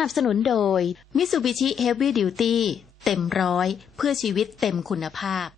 นับสนุนโดย Mitsubishi Heavy Duty เต็มร้อย เพื่อชีวิตเต็มคุณภาพ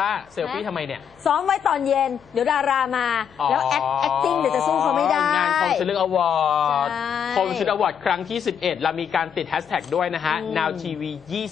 ป้าเซลฟี่ทำไมเนี่ย ซ้อมไว้ตอนเย็น เดี๋ยวดารามา แล้วแอค acting เดี๋ยวจะสู้เขาไม่ได้ งานคอมซิลเลอร์อวอร์ดใช่คอมซิลเลอร์อวอร์ดครั้งที่ 11 เรามีการติดแฮชแท็กด้วยนะฮะ อืม Now TV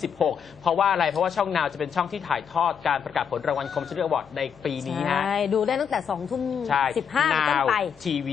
26 เพราะว่าอะไร เพราะว่าช่อง Now จะเป็นช่องที่ถ่ายทอดการประกาศผลรางวัลคอมซิลเลอร์อวอร์ดในปีนี้ฮะ ใช่ ดูได้ตั้งแต่2ทุ่มใช่15เป็นต้น Now ไป TV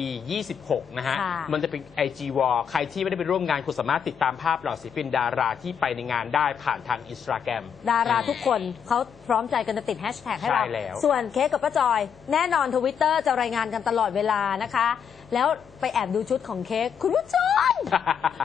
26 นะฮะ ค่ะมันจะเป็น IG Wall ใครที่ไม่ได้ไปร่วมงาน คุณสามารถติดตามภาพเหล่าศิลปินดาราที่ไปในงานได้ผ่านทางอินสตาแกรม ดาราทุกคนเขาพร้อมใจกันจะติดแฮชแท็กให้เรา ใช่แล้ว ส่วนเค้กกับป้าจอย แน่นอนทวิตเตอร์จะรายงานกันตลอดเวลานะคะ แล้วไปแอบดูชุดของเค้กคุณผู้ชม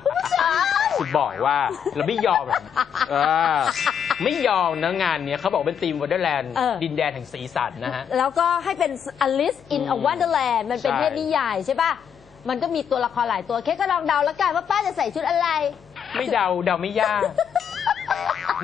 คุณผู้ชมคุณบอกว่าเราไม่ยอมหรอกเออไม่ยอมนะงานเนี้ยเขาบอกเป็นทีมวันเดอร์แลนด์เออ ดินแดนแห่งสีสันนะฮะ แล้วก็ให้เป็น Alice in อื a ม Wonderland มันเป็นใช่ เทพนิยายใช่ป่ะ มันก็มีตัวละครหลายตัวเค้กก็ลองเดาแล้วกันว่าป้าจะใส่ชุดอะไร ไม่เดาเดาไม่ยาก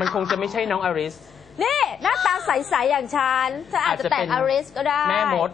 มันคงจะไม่ใช่น้องอาริส นี่หน้าตาใส ๆ อย่างฉันฉันอาจจะแต่ง Alice ก็ได้ แม่มด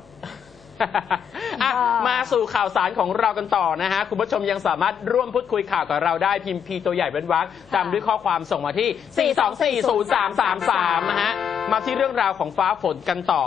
อะบ้ามมาสู่ข่าวสารของเรากันต่อนะฮะ คุณผู้ชมยังสามารถร่วมพูดคุยข่าวกับเราได้พิมพ์พีตัวใหญ่เป็นวรรคตามด้วยข้อความส่งมาที่ 4240333 นะฮะ มาที่เรื่องราวของฟ้าฝนกันต่อ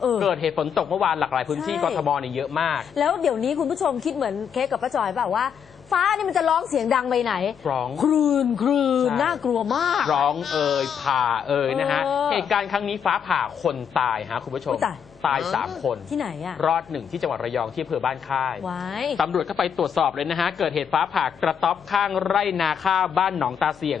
เออ เกิดเหตุฝนตกเมื่อวานหลากหลายพื้นที่ใช่ กทมเนี่ยเยอะมาก แล้วเดี๋ยวนี้คุณผู้ชมคิดเหมือนเค้กกับป้าจอยเปล่าว่า ฟ้านี่มันจะร้องเสียงดังไปไหน ร้อง ครืนครืนใช่ น่ากลัวมาก ร้องเอ่ยผ่าเอ่ยนะฮะเออ เหตุการณ์ครั้งนี้ฟ้าผ่าคนตายฮะคุณผู้ชม อุ๊ยตาย ตายสามคนที่ไหนอะรอดหนึ่งที่จังหวัดระยองที่อำเภอบ้านค่ายไว้ตำรวจก็ไปตรวจสอบเลยนะฮะ เกิดเหตุฟ้าผ่ากระต๊อบข้างไร่นาข้าวบ้านหนองตาเสี่ยง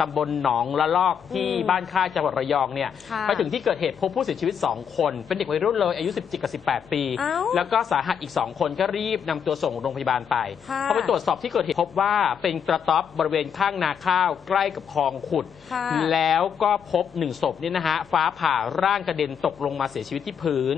ตำบลหนองละลอกที่อืมบ้านค่ายจังหวัดระยองเนี่ย ค่ะไปถึงที่เกิดเหตุพบผู้เสียชีวิต 2 คน เป็นเด็กวัยรุ่นเลยอายุ 17 กับ 18 ปี เอ้าแล้วก็สาหัสอีก 2 คนก็รีบนำตัวส่งโรงพยาบาลไป ค่ะพอไปตรวจสอบที่เกิดเหตุพบว่าเป็นกระต๊อบบริเวณข้างนาข้าวใกล้กับคลองขุด ค่ะ แล้วก็พบหนึ่งศพเนี่ยนะฮะฟ้าผ่าร่างกระเด็นตกลงมาเสียชีวิตที่พื้นว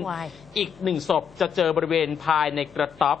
ายอีกหนึ่งศพจะเจอบริเวณภายในกระต๊อบ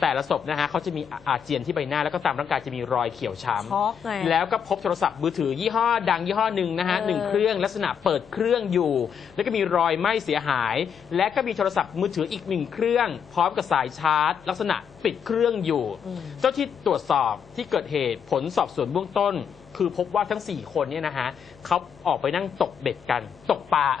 แต่ละศพนะฮะเขาจะมีอาเจียนที่ใบหน้าแล้วก็ตามร่างกายจะมีรอยเขียวช้ช็อกไงำแล้วก็พบโทรศัพท์มือถือยี่ห้อดังยี่ห้อหนึ่งนะฮะเออหนึ่งเครื่องลักษณะเปิดเครื่องอยู่ แล้วก็มีรอยไหม้เสียหาย และก็มีโทรศัพท์มือถืออีกหนึ่งเครื่อง พร้อมกับสายชาร์จ ลักษณะปิดเครื่องอยู่อืมเจ้าที่ตรวจสอบที่เกิดเหตุผลสอบสวนเบื้องต้น คือพบว่าทั้ง 4 คนเนี่ยนะฮะเขาออกไปนั่งตกเบ็ดกัน ตกปลาเ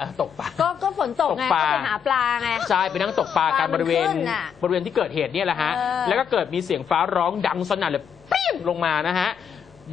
ออตกปลา ก็ก็ฝนตกไงตกปลา ก็ไปหาปลาไง ใช่ไปนั่งตกปลากันปลามันบริเวณขึ้นน่ะบริเวณที่เกิดเหตุเนี่ยแหละฮะ เออ แล้วก็เกิดมีเสียงฟ้าร้องดังสนั่นเลยเปรี้ยงลงมานะฮะ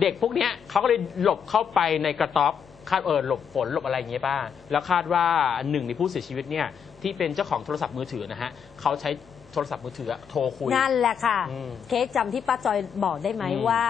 เด็กพวกเนี้ยเขาก็เลยหลบเข้าไปในกระต๊อบคาดเออหลบฝนหลบอะไรอย่างเงี้ยป้า แล้วคาดว่าหนึ่งในผู้เสียชีวิตเนี่ยที่เป็นเจ้าของโทรศัพท์มือถือนะฮะเขาใช้โทรศัพท์มือถือโทรคุย นั่นแหละค่ะ อืมเค้กจำที่ป้าจอยบอกได้ไหมอืมว่า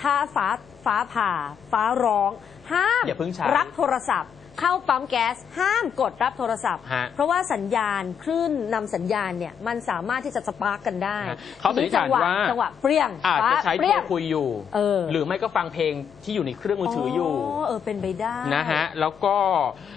ถ้าฟ้าฟ้าผ่า ฟ้าร้อง ห้ามอย่าเพิ่งใช้รับโทรศัพท์ เข้าปั๊มแก๊ส ห้ามกดรับโทรศัพท์ ฮะเพราะว่าสัญญาณคลื่นนำสัญญาณเนี่ยมันสามารถที่จะสปาร์กกันได้ฮะเขาสันนิษฐานจังหวะว่า จังหวะเปรี้ยงอาจจะฟ้ใช้เปโทรี้รยงคุยอยู่ เออ หรือไม่ก็ฟังเพลงที่อยู่ในเครื่องมือถืออยู่ เออเป็นไปได้ นะฮะ แล้วก็เออ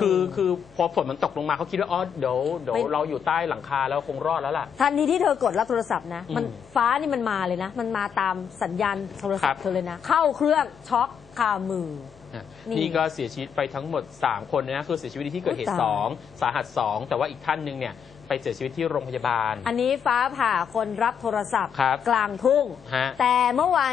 คือคือพอฝนมันตกลงมาเขาคิดว่าอ๋อเดี๋ยวเดี๋ยวไม่เราอยู่ใต้หลังคาแล้วคงรอดแล้วล่ะ ทันทีที่เธอกดรับโทรศัพท์นะ มันอืมฟ้านี่มันมาเลยนะ มันมาตามสัญญาณโทรศัพครัท์บเธอเลยนะ เข้าเครื่องช็อกคามืออะนี่นี่ก็เสียชีวิตไปทั้งหมด 3 คนนะคือเสียชีวิตในที่เกิดเหตุอุ๊ยตาย2สาหัส 2 แต่ว่าอีกท่านหนึ่งเนี่ยไปเสียชีวิตที่โรงพยาบาล อันนี้ฟ้าผ่าคนรับโทรศัพท์ครับกลางทุ่งฮะแต่เมื่อวาน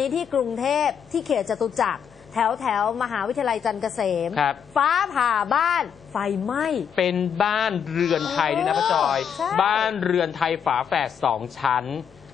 นี้ที่กรุงเทพที่เขตจตุจักร แถวแถวมหาวิทยาลัยจันทร์เกษม ครับ ฟ้าผ่าบ้านไฟไหม้ เป็นบ้านเรือนไทยด้วยนะป้าจอย ใช่บ้านเรือนไทยฝาแฝดสองชั้น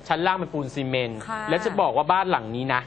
ชั้นล่างเป็นปูนซีเมนต์ค่ะ และจะบอกว่าบ้านหลังนี้นะ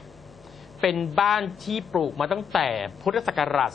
เป็นบ้านที่ปลูกมาตั้งแต่พุทธศักราช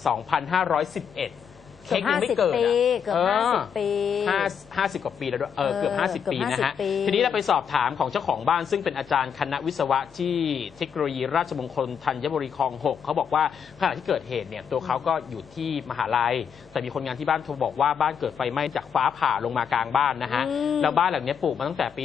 2511 เค้กยังไม่เกิดปีอะเกือบห้าสิบปี ห้าห้าสิบกว่าปีแล้วด้วยเออเออเกือบ50เกือบปีนะฮะ 50ปี ทีนี้เราไปสอบถามของเจ้าของบ้านซึ่งเป็นอาจารย์คณะวิศวะที่เทคโนโลยีราชมงคลธัญบุรีคลอง6เขาบอกว่าขณะที่เกิดเหตุเนี่ยตัวเขาก็อยู่ที่มหาลัย แต่มีคนงานที่บ้านโทรบอกว่าบ้านเกิดไฟไหม้จากฟ้าผ่าลงมากลางบ้านนะฮะอืมแล้วบ้านหลังนี้ปลูกมาตั้งแต่ปี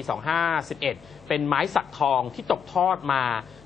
2511 เป็นไม้สักทองที่ตกทอดมา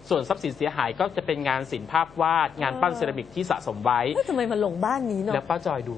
ส่วนทรัพย์สินเสียหายก็จะเป็นงานศิลปภาพวาด งานปั้นเซรามิกที่สะสมไว้ เฮ้ยทำไมมันลงบ้านนี้เนาะแล้วป้าจอยดู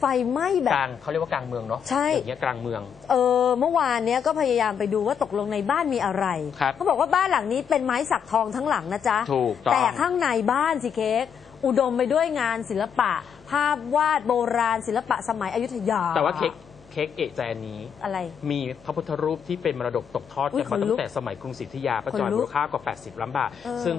ไฟไหม้แบกบ ลางเขาเรียกว่ากลางเมืองเนาะใช่ อย่างเงี้ยกลางเมือง เออเมื่อวานเนี้ยก็พยายามไปดูว่าตกลงในบ้านมีอะไร ครับเขาบอกว่าบ้านหลังนี้เป็นไม้สักทองทั้งหลังนะจ๊ะ ถูกต้องแต่ข้างในบ้านสิเค้กอุดมไปด้วยงานศิลปะ ภาพวาดโบราณศิลปะสมัยอยุธยาแต่ว่าเค้ก เค้กเอะใจอันนี้ อะไร มีพระพุทธรูปที่เป็นมรดกตกทอดอุ๊ยกันมาขนลุตั้กงแต่สมัยกรุงศรีอยุธยาประจอยขนลุกมูลค่ากว่า 80 ล้านบาท เออ ซึ่ง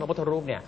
พระพุทธรูปเนี่ย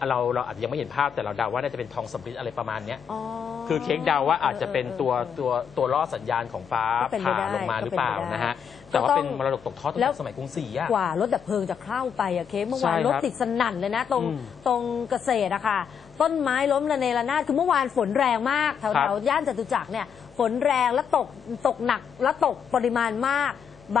เราเราอาจจะยังไม่เห็นภาพแต่เราเดาว่าน่าจะเป็นทองสำริดอะไรประมาณเนี้ย อ๋อ คือเค้กเดาว่าอาจจะเป็นออออตัวตัวตัวล่อสัญญาณของฟ้าก็เป็นไปผ่าได้ลงมาหรือเปล่าก็เป็นไปได้นะฮะ แต่ว่าก็ต้องเป็นมรดกตกทอดตั้งแล้แต่วสมัยกรุงศรีอะ กว่ารถดับเพลิงจะเข้าไปอะเค้กเมื่อวานใช่ครับรถติดสนั่นเลยนะ ตรงอืมตรงเกษตรอะค่ะ ต้นไม้ล้มระเนระนาดคือเมื่อวานฝนแรงมากแถวครัแถบวย่านจตุจักรเนี่ย ฝนแรงและตกตกหนักและตกปริมาณมาก บ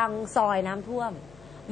างซอยน้ำท่วม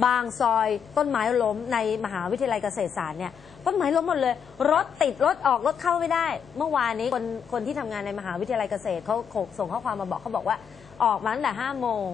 บางซอยต้นไม้ล้มในมหาวิทยาลัยเกษตรศาสตร์เนี่ยต้นไม้ล้มหมดเลย รถติดรถออกรถเข้าไม่ได้ เมื่อวานนี้คนคนที่ทำงานในมหาวิทยาลัยเกษตรเขาส่งข้อความมาบอกเขาบอกว่า ออกมาตั้งแต่ห้าโมง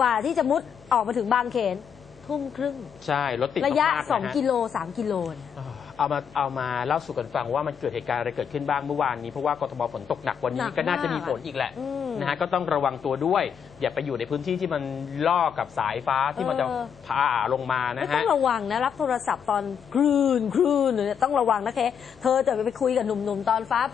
กว่าที่จะมุดออกมาถึงบางเขน ทุ่มครึ่ง ใช่รถติดระยะ มากๆนฮ2 กิโล 3 กิโลเนี่ยเอามาเอามาเล่าสู่กันฟังว่ามันเกิดเหตุการณ์อะไรเกิดขึ้นบ้างเมื่อวานนี้เพราะว่ากทมฝนตกหนักวันหนี้นักก็น่าจะมากมีฝนอีกแหละอืม นะฮะก็ต้องระวังตัวด้วย อย่าไปอยู่ในพื้นที่ที่มันล่อกับสายฟ้าที่มันจะเออ ผ่าลงมาไม่นะต้อฮะ งระวังนะ รับโทรศัพท์ตอนคลื่นคลื่นเนี่ยต้องระวังนะเค เธอจะไปคุยกับหนุ่มๆ ตอนฟ้า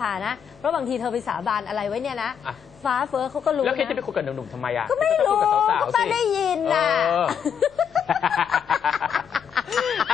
ผ่านะ เพราะบางทีเธอไปสาบานอะไรไว้เนี่ยนะ อะ ฟ้าเฟ้อเขาก็รู้แล้วเคสจะไปนะคุยกับหนุ่มๆทำไมอะก็ไม่รู้ ก็ต้องคุยกับสาวก็ๆป้าสิ ได้ยินเอน่ะออ่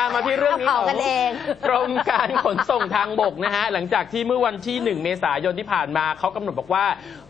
ะมาที่เรื่องนี้เผาของกันเอง กรมการขนส่งทางบกนะฮะ หลังจากที่เมื่อวันที่ 1 เมษายนที่ผ่านมาเขากำหนดบอกว่า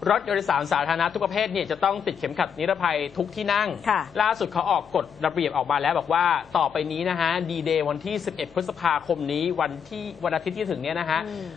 รถโดยสารสาธารณะทุกประเภทเนี่ยจะต้องติดเข็มขัดนิรภัยทุกที่นั่ง ค่ะ ล่าสุดเขาออกกฎระเบียบออกมาแล้วบอกว่าต่อไปนี้นะฮะดีเดย์วันที่ 11 พฤษภาคมนี้วันที่วันอาทิตย์ที่ถึงเนี่ยนะฮะอืม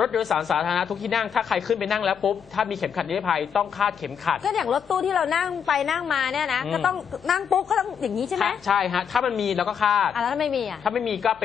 รถโดยสารสาธารณะทุกที่นั่งถ้าใครขึ้นไปนั่งแล้วปุ๊บถ้ามีเข็มขัดนิรภัยต้องคาดเข็มขัด ก็อย่างรถตู้ที่เรานั่งไปนั่งมาเนี่ยนะอืม ก็ต้องนั่งปุ๊บก็ต้องอย่างนี้ใช่ไหมถ้าใช่ฮะถ้ามันมีเราก็คาด อะแล้วถ้าไม่มีอะถ้าไม่มีก็ไป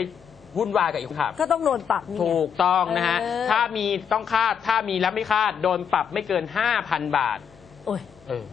วุ่นวายกับอีกคนขับ ก็ต้องโดนปรับนี่ไง ถูกต้องนะฮะ เออ ถ้ามีต้องคาด ถ้ามีแล้วไม่คาด โดนปรับไม่เกิน 5,000 บาท โอ้ยเออ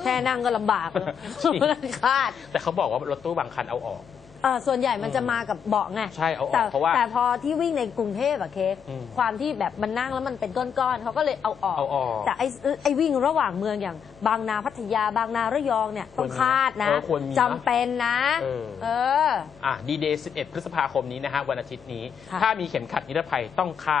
แค่นั่งก็ลำบากเลยจริง คาด แต่เขาบอกว่ารถตู้บางคันเอาออก เออส่วนใหญ่มันจะมากับเบาะไงใช่เอาออกแต่เพราะว่าแต่พอที่วิ่งในกรุงเทพอะเค้กอืมความที่แบบมันนั่งแล้วมันเป็นก้อนๆเขาก็เลยเอาออก เอาออก แต่ไอ้ไอ้วิ่งระหว่างเมืองอย่างบางนาพัทยาบางนาระยองเนี่ยต้องคาดนะเออควรมีนะจำเป็นนะ เออ เออ อะดีเดย์11 พฤษภาคมนี้นะฮะ วันอาทิตย์นี้ ค่ะถ้ามีเข็มขัดนิรภัยต้องคา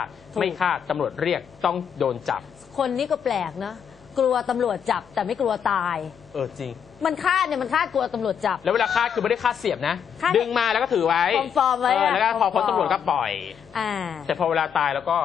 ด ถูก ไม่คาดตำรวจเรียกต้องโดนจับ คนนี้ก็แปลกนะ กลัวตำรวจจับแต่ไม่กลัวตาย เออจริง มันคาดเนี่ยมันคาดกลัวตำรวจจับ แล้วเวลาคาดคือไม่ได้คาดเสียบนะ คาดดึงมาแล้วก็ถือไว้ฟอร์มๆไว้เอออะแล้วก็พอพ้นฟอร์มๆ ตำรวจก็ปล่อย อ่า แต่พอเวลาตายแล้วก็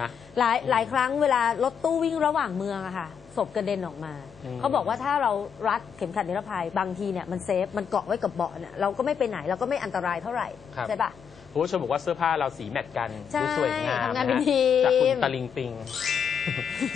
นะ หลายหลายครั้งเวลารถตู้วิ่งระหว่างเมืองอะค่ะศพกระเด็นออกมา อืม เขาบอกว่าถ้าเรารัดเข็มขัดนิรภัยบางทีเนี่ยมันเซฟมันเกาะไว้กับเบาะเนี่ยเราก็ไม่ไปไหนเราก็ไม่อันตรายเท่าไหร่ครับ ใช่ปะ คุณผู้ชมบอกว่าเสื้อผ้าเราสีแมทกันใช่ดูสวยงามทำงานะเป็นฮะทีม จากคุณตะลิงปิง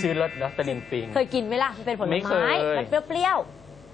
ชื่อรถเนอะตะลิงปิง เคยกินไหมล่ะมันเป็นผลไม่เคไม้ย มันเปรี้ยว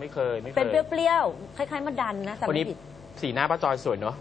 ไม่เคยไม่ๆเคเป็นยเปรี้ยวๆคล้ายๆมะดันนะแต่วันไม่นี้ผิด สีหน้าป้าจอยสวยเนอะ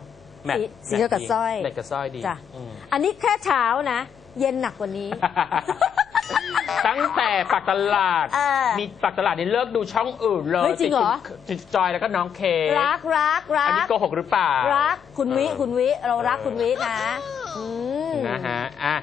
แมทสีสีแมทเดียวกับดีสร้อย แมทกับสร้อยดีจ้ะอืม อันนี้แค่เช้านะ เย็นหนักกว่านี้ ตั้งแต่ปักตลาด เออมีปักตลาดนี่เลิกดูช่องอื่นเลยเฮ้ยจริงเหรอ ติดคุณติดจอยแล้วก็น้องเครักรักรัอันนี้กโกหกหรือเปล่า รักคุณวิเออ คุณวิเรารักเออคุณวินะอืม นะฮะอะ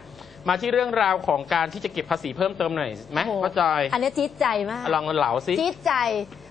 มาที่เรื่องราวของการที่จะเก็บภาษีเพิ่มเติมหน่อยไหมโอ้โหป้าจอยอันนี้จี๊ดใจมาก ลองเหลาสิ จี๊ดใจ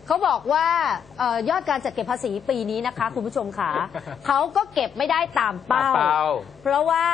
เขาบอกว่าเอ่อยอดการจัดเก็บภาษีปีนี้นะคะ คุณผู้ชมค่ะเขาก็เก็บไม่ได้ตามเป้า ตามเป้าเพราะว่า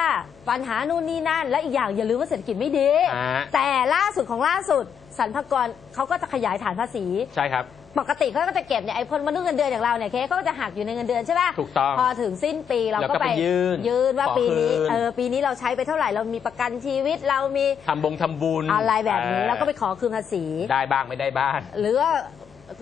ปัญหานู่นนี่นั่น และอีกอย่างอย่าลืมว่าเศรษฐกิจไม่ดี อ่า แต่ล่าสุดของล่าสุดสรรพากรเขาก็จะขยายฐานภาษี ใช่ครับ ปกติเขาก็จะเก็บเนี่ยไอ้คนมนุษย์เงินเดือนอย่างเราเนี่ยเคเขาก็จะหักอยู่ในเงินเดือนใช่ป่ะถูกต้องพอถึงสิ้นปีเราแล้วก็ก็ไปไปยื่นยื่นว่าขอปีนี้คืน เออปีนี้เราใช้ไปเท่าไหร่เรามีประกันชีวิตเรามีทำบงทำบุญอะไรแบบนี้เออแล้วก็ไปขอคืนภาษี ได้บ้างไม่ได้บ้าง หรือว่า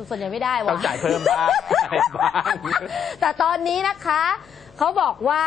ส่วนใหญ่ไม่ได้ต้อวะงจ่ายเพิ่มบ้างอะไรบ้าง แต่ตอนนี้นะคะ เขาบอกว่า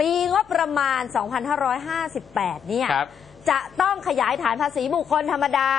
ปีงบประมาณ 2558 เนี่ย ครับจะต้องขยายฐานภาษีบุคคลธรรมดา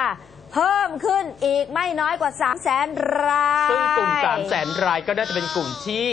เพิ่มขึ้นอีกไม่น้อยกว่า 3 0 0แสนรายซึ่งกลุ่ม3 0 0แสนรายก็น่าจะเป็นกลุ่มที่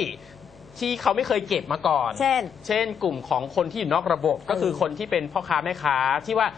ที่เขาไม่เคยเก็บมาก่อน เช่น เช่นกลุ่มของคนที่อยู่นอกระบบก็คือคนที่เป็นพ่อค้าแม่ค้าที่ว่า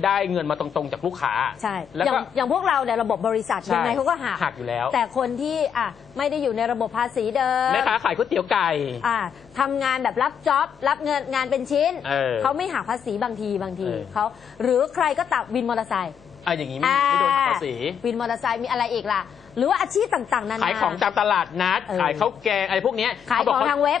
ได้เงินมาตรงๆจากลูกค้าใช่แล้วอย่างก็อย่างพวกเราเนี่ยระบบบริษัทใช่ยังไงเขาก็หักหักอยู่แล้ว แต่คนที่อะไม่ได้อยู่ในระบบภาษีเดิมแม่ค้าขายก๋วยเตี๋ยวไก่ อะทำงานแบบรับจ็อบรับเงินงานเป็นชิ้นเออเขาไม่หักภาษีบางทีบางทีเออ เขาหรือใครก็ตับวินมอเตอร์ไซค์ อะอย่างนี้ไม่ไม่โดนหักภาษี อ่วินมอเตอร์ไซค์มีอะไรอีกล่ะ หรือว่าอาชีพต่างๆนานา ขายของตามตลาดนัด เออ ขายข้าวแกงอะไรพวกเนี้ยขายเขบขกองเข ทางเว็บ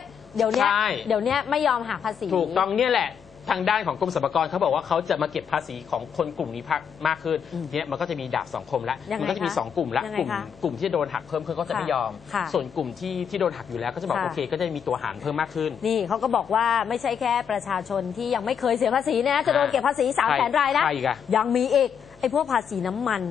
เดี๋ยวเนี้ยใช่ เดี๋ยวเนี้ยไม่ยอมหักภาษี ถูกต้องเนี่ยแหละ ทางด้านของกรมสรรพากรเขาบอกว่าเขาจะมาเก็บภาษีของคนกลุ่มนี้พักมากขึ้นอืมเนี่ยมันก็จะมีดาบสองคมละยังไงมัก็จะมีคะสองกลุ่มละยังไงกลุ่มคะกลุ่มที่จะโดนหักเพิ่มขึ้นก็จะไม่ยอม ค่ะส่วนกลุ่มที่ที่โดนหักอยู่แล้วก็จะบอกค่ะ โอเค ก็จะมีตัวหารเพิ่มมากขึ้น นี่เขาก็บอกว่าไม่ใช่แค่ประชาชนที่ยังไม่เคยเสียภาษีนะ จะโดนเก็บภาษี3ามแสนรายนะ ใครอีกอะ ยังมีอีก ไอ้พวกภาษีน้ำมัน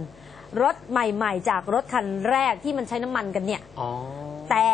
รถใหม่ๆ จากรถคันแรกที่มันใช้น้ำมันกันเนี่ย อ๋อ แต่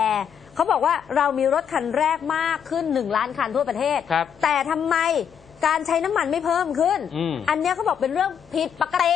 เขาบอกว่าเรามีรถคันแรกมากขึ้น 1 ล้านคันทั่วประเทศ ครับแต่ทำไมการใช้น้ำมันไม่เพิ่มขึ้นอืม นเนี้ยเขาบอกเป็นเรื่องผิดปกติ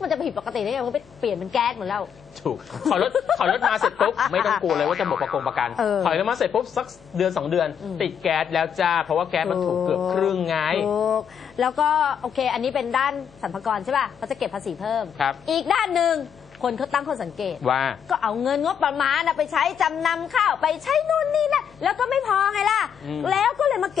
มันจะผิดปกติได้ไงมันก็ไปเปลี่ยนเป็นแก๊สหมดแล้ว ถูกขอรถขอรถมาเสร็จปุ๊บไม่ต้องกลัวเลยว่าจะหมดประกงประกันเออถอยรถมาเสร็จปุ๊บสักเดือนสองเดือน อืม ติดแก๊สแล้วจ้าเพราะว่าแก๊สมันถูกเกือบครึ่งไง ถูกแล้วก็โอเค อันนี้เป็นด้านสรรพากรใช่ป่ะเขาจะเก็บภาษีเพิ่ม ครับ อีกด้านหนึ่งคนเขาตั้งข้อสังเกต ว่า ก็เอาเงินงบประมาณน่ะไปใช้จำนำข้าวไปใช้นู่นนี่นั่นแล้วก็ไม่พอไงล่ะ อืม แล้วก็ เ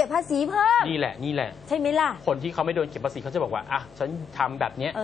ลยมาเก็บภาษีเพิ่ม นี่แหละนี่แหละ ใช่ไหมล่ะ คนที่เขาไม่โดนเก็บภาษีเขาจะบอกว่าอะฉันทำแบบเนี้ยเอ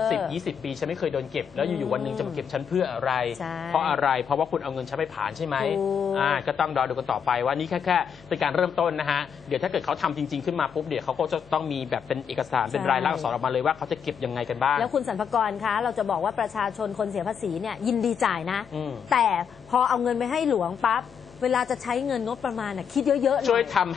อ สิบยี่สิบปีฉันไม่เคยโดนเก็บ แล้วอยู่ๆวันหนึ่งจะมาเก็บฉันเพื่ออะไร ใช่เพราะอะไรเพราะว่าคุณเอาเงินฉันไปผ่านใช่ไหมถูก อ่าก็ต้องรอดูกันต่อไปว่านี่แค่แค่เป็นการเริ่มต้นนะฮะเดี๋ยวถ้าเกิดเขาทำจริง ๆ ขึ้นมาปุ๊บเดี๋ยวเขาก็จะต้องมีแบบเป็นเอกสารเป็นรายลักษณ์อักษรออกมาเลยว่าเขาจะเก็บยังไงกันบ้าง แล้วคุณสรรพากรคะ เราจะบอกว่าประชาชนคนเสียภาษีเนี่ยยินดีจ่ายนะ อืมแต่พอเอาเงินไปให้หลวงปั๊บ เวลาจะใช้เงินงบประมาณน่ะคิดเยอะๆหน่อ ช่วยทำใ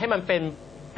ห้มันเป็น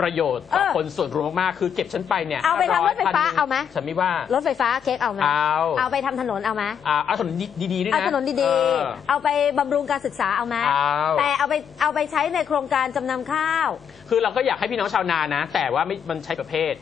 ประโยชน์ต่อเออคนส่วนรวมมากๆคือเก็บฉันไปเนี่ยเอาไปทำรถไฟฟ้า100เอาไหม ฉันไม่ว่า รถไฟฟ้าเค้กเอาไหมเอาเอาไปทำถนนเอาไหมอ่าเอาถนนดีๆด้วยนะเอาถนนดีเออ ๆ เอาไปบำรุงการศึกษาเอาไหมเอา แต่เอาไปเอาไปใช้ในโครงการจำนำข้าว คือเราก็อยากให้พี่น้องชาวนานะ แต่ว่าไม่มันใช้ประเภท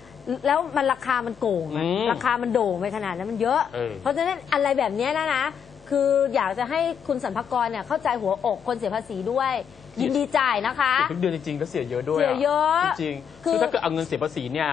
แล้วมันราคามันโกงอะอืมราคามันโด่งไปขนาดนั้นมันเยอะ เออเพราะฉะนั้นอะไรแบบเนี้ยนะนะ คืออยากจะให้คุณสรรพากรเนี่ยเข้าใจหัวอกคนเสียภาษีด้วย ยินดีจ่ายนะคะ ทุกเดือนจริงๆแล้วเสียเยอะด้วยเสียเยอะจริงๆคืคืออถ้าเกิดเอาเงินเสียภาษีเนี่ย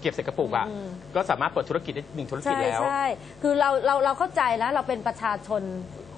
เก็บใส่กระปุกอะอืม ก็สามารถเปิดธุรกิจได้หนึ่งธุรกิจใช่แล้ว ใช่คือเราเราเราเข้าใจแล้วเราเป็นประชาชน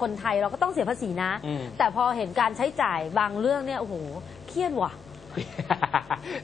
คนไทยเราก็ต้องเสียภาษีนะ อืมแต่พอเห็นการใช้จ่ายบางเรื่องเนี่ยโอ้โหเครียดว่ะ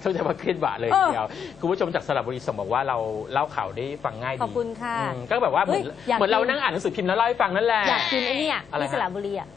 ต้องจะมาเครียดบะเลยเออทีเดียวคุณผู้ชมจากสระบุรีส่งบอกว่าเราเล่าข่าวได้ฟังง่ายดีขอบคุณค่ะอืมก็แบบว่าเหมือนเฮ้ยอยากเหมือนเรากิน นั่งอ่านหนังสือพิมพ์แล้วเล่าให้ฟังนั่นแหละอยากกินไอ้เนี่ยอะไรที่ฮะสระบุรีอะ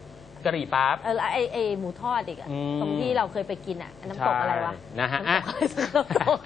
กะหรี่ปั๊บ เออไอไอหมูทอดอีกอะอืม ตรงที่เราเคยไปกินอะน้ำตกอะไรวะ ใช่นะฮะน้ำอะตกน้ำตก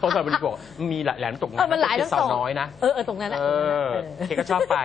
คนสระบุรีบอกมีหลายน้ำตกเออมันหลายน้ำตกน้ำตกสาวน้อยนะ เออเออตรงนั้นอะเออเออเคก็ชอบไป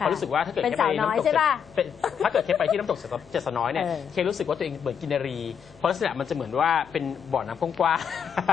ค่ะเขารู้สึกว่าถ้าเกิดเป็นเคไปสาวน้อยน้ำตกใช่ปะเป็นถ้าเกิดเคไปที่น้ำตกเจ็ดสาวน้อยเนี่ยเออ เครู้สึกว่าตัวเองเหมือนกินนารี เพราะลักษณะมันจะเหมือนว่าเป็นบ่อน้ำกว้าง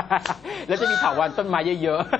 ๆ แล้วจะมีเถาวัลย์ต้นไม้เยอะๆ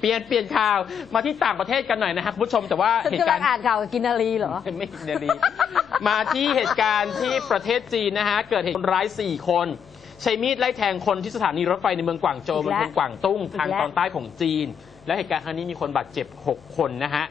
เปลี่ยนเปลี่ยนข่าวมาที่ต่างประเทศกันหน่อยนะครับคุณผู้ชมแต่ว่าฉันเหตุกำกาลัรงณ์ อ่านข่าวกับกินนารีเหรอ ไม่กินนารีมาที่เหตุการณ์ที่ประเทศจีนนะฮะ เกิดเหตุคนร้าย 4 คน ใช้มีดไล่แทงคนที่สถานีรถไฟในเมืองกวางโจวอีเมืกองแล้วกวางตุ้งทางอีกแล้ว ตอนใต้ของจีน และเหตุการณ์ครั้งนี้มีคนบาดเจ็บ 6 คนนะฮะ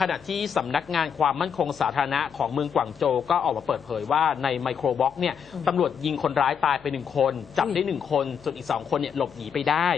ขณะที่สำนักงานความมั่นคงสาธารณะของเมืองกวางโจวก็ออกมาเปิดเผยว่าในไมโครบ็อกเนี่ยตำรวจยิงคนร้ายตายไปหนึ่งคน จับได้หนึ่งคนส่วนอีกสองคนเนี่ยหลบหนีไปได้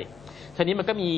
ทีนี้มันก็มี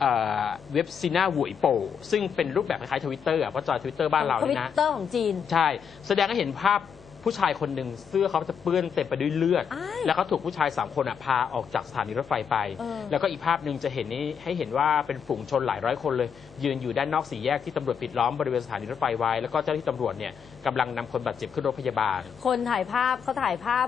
เอ่อเว็บซีน่าหวยโปซึ่งเป็นรูปแบบคล้ายๆทวิตเตอร์เพราะจอยทวิตเตอร์บ้านเราทวินี่ตนะ เตอร์ของจีน ใช่ แสดงให้เห็นภาพ ผู้ชายคนหนึ่งเสื้อเขาจะเปื้อนเต็มไปด้วยเลือด อ้ายแล้วเขาถูกผู้ชายสามคนอะพาออกจากสถานีรถไฟไป เออ แล้วก็อีกภาพหนึ่งจะเห็นนี่ให้เห็นว่าเป็นฝูงชนหลายร้อยคนเลย ยืนอยู่ด้านนอกสี่แยกที่ตำรวจปิดล้อมบริเวณสถานีรถไฟไว้ แล้วก็เจ้าหน้าที่ตำรวจเนี่ยกำลังนำคนบาดเจ็บขึ้นรถพยาบาล คนถ่ายภาพเขาถ่ายภาพ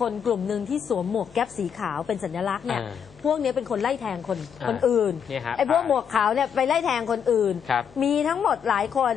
คนกลุ่มหนึ่งที่สวมหมวกแก๊ปสีขาวเป็นสัญลักษณ์เนี่ย อ่าพวกนี้เป็นคนไล่แทงคนอ่าคนอื่นเนี่ยฮะไอ้พวกหมวกขาวเนี่ยไปไล่แทงคนอื่น ครับ มีทั้งหมดหลายคน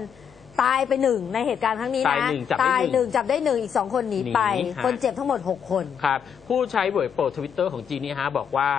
ตายไปหนึ่งในเหตุการณ์ครั้งนี้ตายนะหนึ่งจับได้ตายหหนึ่นึ่งงจับได้หนึ่งอีกสองคนหนีไป หนีฮะคนเจ็บทั้งหมดหกคน ครับผู้ใช้เว็บโปรทวิตเตอร์ของจีนนี่ฮะบอกว่า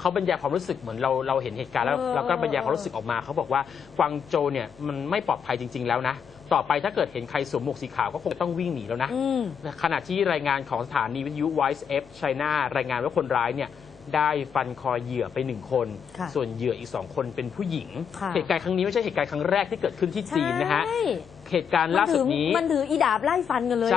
เขาบรรยายความรู้สึกเหมือนเราเราเห็นเหตุการณ์แล้วเออ เราก็บรรยายความรู้สึกออกมาเขาบอกว่ากวางโจวเนี่ยมันไม่ปลอดภัยจริง ๆ แล้วนะ ต่อไปถ้าเกิดเห็นใครสวมหมวกสีขาวก็คงต้องวิ่งหนีแล้วนะ อืม ขณะที่รายงานของสถานีวิทยุ Voice F China รายงานว่าคนร้ายเนี่ย ได้ฟันคอเหยื่อไปหนึ่งคน ค่ะส่วนเหยื่ออีกสองคนเป็นผู้หญิง ค่ะเหตุการณ์ครั้งนี้ไม่ใช่เหตุการณ์ครั้งแรกที่เกิดขึ้นที่จีนนะฮะ ใช่ เหตุการณ์ล่าสุดนี้ มันถือมันถืออีดาบไล่ฟันกันเลยใ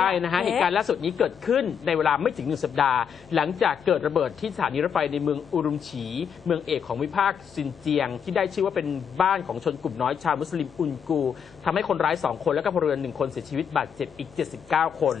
ช่นะฮะเเหตุการณ์ล่าสุดนี้เกิดขึ้นในเวลาไม่ถึงหนึ่งสัปดาห์ หลังจากเกิดระเบิดที่สถานีรถไฟในเมืองอุรุมฉี เมืองเอกของวิภาคซินเจียง ที่ได้ชื่อว่าเป็นบ้านของชนกลุ่มน้อยชาวมุสลิมอุนกูทำให้คนร้าย 2 คนและก็พลเรือนหนึ่งคนเสียชีวิตบาดเจ็บอีก 79 คน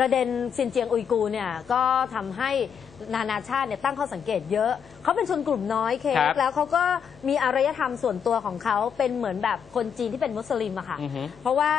ประเด็นซินเจียงอุยกูร์เนี่ยก็ทำให้ นานาชาติเนี่ยตั้งข้อสังเกตเยอะ เขาเป็นชนกลุ่มน้อยเคครักบแล้วเขาก็มีอารยธรรมส่วนตัวของเขาเป็นเหมือนแบบคนจีนที่เป็นมุสลิมอะค่ะ อือฮึ เพราะว่า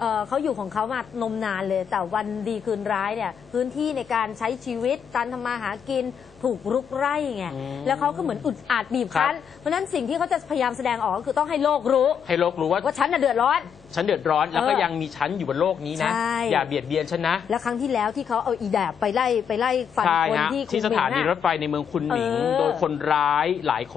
เอ่อเขาอยู่ของเขามานมนานเลย แต่วันดีคืนร้ายเนี่ยพื้นที่ในการใช้ชีวิตการทำมาหากินถูกรุกไร่ไงอืมแล้วเขาก็เหมือนอุดอาดบีบครับคั้น เพราะฉะนั้นสิ่งที่เขาจะพยายามแสดงออกก็คือต้องให้โลกรู้ให้โลกรู้ว่าว่าฉันน่ะเดือดร้อน ฉันเดือดร้อน แล้วก็เออยังมีฉันอยู่บนโลกนี้นะ ใช่ อย่าเบียดเบียนฉันนะ แล้วครั้งที่แล้วที่เขาเอาอีแดบไปไล่ไปไล่ฟันใช่คนฮะที่ที่สถานีรถคุไฟในเมืองคุนหมิง เออ โดยคนร้ายหลายค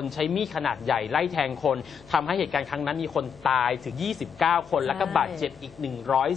นใช้มีดขนาดใหญ่ไล่แทงคนทำให้เหตุการณ์ครั้งนั้นมีคนตายถึง 29 คน แล้วก็บาดเจ็บอีก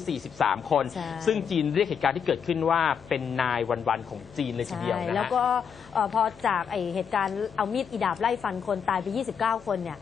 143 คน ใช่ ซึ่งจีนเรียกเหตุการณ์ที่เกิดขึ้นว่าเป็นนายวันๆของจีนเลยทีใช่เดียวนะแล้วฮะก็เอ่อพอจากไอเหตุการณ์เอามีดอีดาบไล่ฟันคนตายไป 29 คนเนี่ย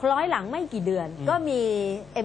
คล้อยหลังไม่กี่เดือนอืมก็มี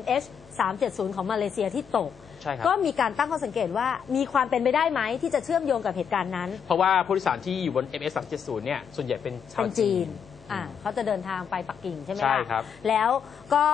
MH 370 ของมาเลเซียที่ตก ใช่ครับ ก็มีการตั้งข้อสังเกตว่ามีความเป็นไปได้ไหมที่จะเชื่อมโยงกับเหตุการณ์นั้น เพราะว่าผู้โดยสารที่อยู่บน MS 370เนี่ยส่วนใหญ่เป็นชาเป็วนจีน อ่าเขาจะเดินทางไปปักกิ่งใช่ไหมใช่ล่ะครับ แล้วก็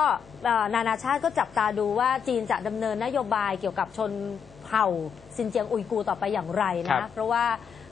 เอ่อนานาชาติก็จับตาดูว่าจีนจะดำเนินนโยบายเกี่ยวกับชนเผ่าซินเจียงอุยกูร์ต่อไปอย่างไรครันะบเพราะว่า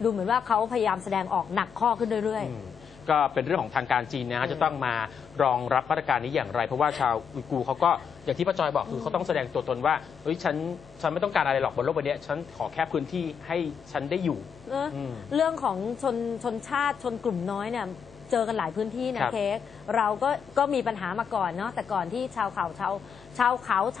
ดูเหมือนว่าเขาพยายามแสดงออกหนักข้อขึ้นเรื่อยอืม ก็เป็นเรื่องของทางการจีนนะฮะเออจะต้องมารองรับมาตรการนี้อย่างไร เพราะว่าชาวอุยกูร์เขาก็อย่างที่ป้าจอยบอกคือเขาต้องแสดงตัวตนว่าเฮ้ยฉันฉันไม่ต้องการอะไรหรอกบนโลกใบนี้ฉันขอแค่พื้นที่ให้ฉันได้อยู่ๆเนอะอืม เรื่องของชนชนชาติชนกลุ่มน้อยเนี่ย เจอกันหลายพื้นที่นะครับ เค้กเราก็ก็มีปัญหามาก่อนเนาะแต่ก่อนที่ชาวเขาชาวชาวเขาช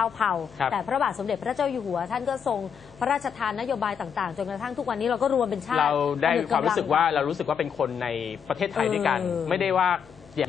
าวเผ่า ครับแต่พระบาทสมเด็จพระเจ้าอยู่หัว ท่านก็ทรงพระราชทานนโยบายต่างๆ จนกระทั่งทุกวันนี้เราก็รวมเป็นชาติเราได้ผนึกความกำลังรู้สึกว่าเรารู้สึกว่าเป็นคนในประเทศไทยด้วยกัน เออ ไม่ได้ว่า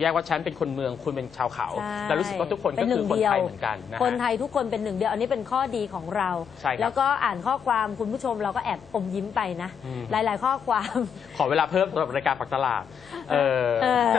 แยกว่าฉันเป็นคนเมืองคุณเป็นชาวเขา ใช่เรารู้สึกว่าทุกคนก็เป็คือคนดีวไทยเหมือนกันนะฮะ คนไทยทุกคนเป็นหนึ่งเดียว อันนี้เป็นข้อดีของเรา ใช่ครับแล้วก็อ่านข้อความคุณผู้ชมเราก็แอบอมยิ้มไปนะ อืม หลาย ๆ ข้อความ ขอเวลาเพิ่มสำหรับรายการปักตลาด เออ เออ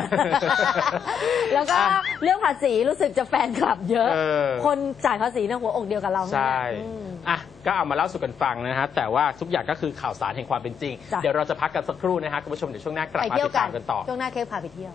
แล้วก็อะเรื่องภาษีรู้สึกจะแฟนคลับเยอะ เออ คนจ่ายภาษีเนี่ยหัวอกเดียวกับเราใช่อืม อะ ก็เอามาเล่าสู่กันฟังนะฮะ แต่ว่าทุกอย่างก็คือข่าวสารแห่งความเป็นจริง จ้ะ เดี๋ยวเราจะพักกันสักครู่นะฮะคุณผู้ชมเดี๋ยวช่วงหน้ากลับไปมาเที่ยวติดกัตานมกันต่อ ช่วงหน้าเค้กพาไปเที่ยว